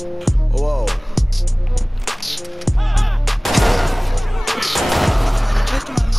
Whoa.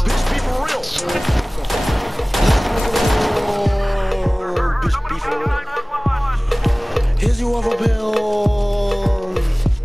Bitch, be for real. Oh, bitch, be for real. Here's your other pill.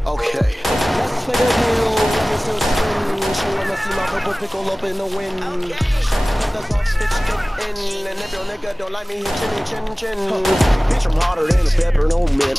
Okay. Let's play the deal. Let me still spin. She wanna see my purple pickle up in the wind. That's all bitch get in. And if your nigga don't like me, he chinny chin chin. Bitch, I'm hotter than a pepper, no man.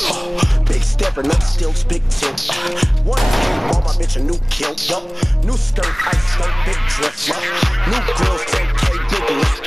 No stilts, big tilt. One K, bought my bitch a new kilt. Yup. New skirt, ice skirt, big drip. Yup. New grills, 10K, big lift.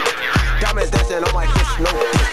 Diamonds dancing on my hips, no diss.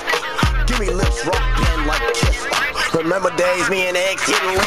Give me lips, rock band like kiss. Remember days, me and ex getting lit.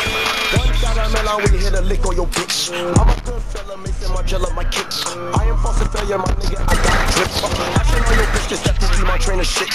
One shot of melon, we hit a lick on your bitch. I'm a good fella, Maison Margiela, my kick. I am false and failure, my nigga, I got drip. Action on your bitch, to my trainer shit.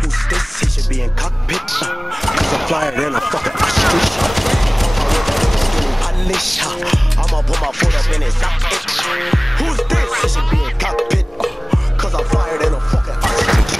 Who's this? He should be in cockpit. He's a flyer, then a fucking. Polish, I'ma put my foot up in his socket. Who's this? He should be in cockpit. Cause I'm flyer than a fucking ostrich.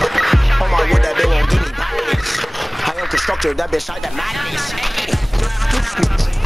On my wood that they won't give me polish. I am constructor, that bitch I that madness.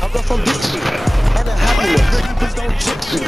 I got from this street, and a happy one. Please don't chip me.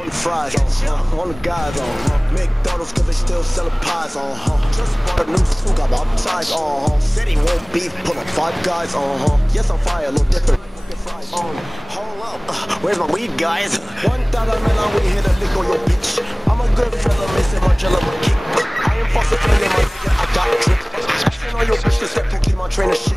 On the fries, uh, on the guys, uh, McDonald's cause they still selling pies, uh huh. Just bought a new suit, got baptized, uh huh. Said he won't beef, pull up five guys, uh huh. Yes, I'm fire, a little different. Um, hold up, where's my weed, guys? One dollar melon, we hit a lick on your bitch. I'm a good fella, missing my jello, my kick. I am failure, my nigga, I got drip. Action on your bitch, just step to keep my trainer shit.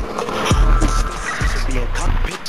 Who's should in cockpit.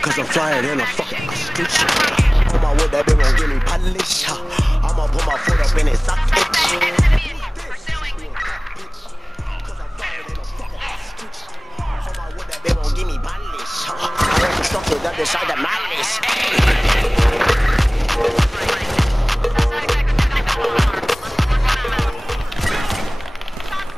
Cause I'm flyer than a fucking ostrich. On my wood, that bitch won't give me polish. I'ma put my foot up in his socket. Cause the other side of madness.